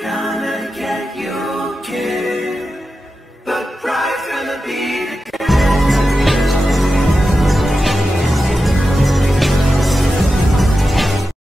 gonna get you, kid. The pride's gonna be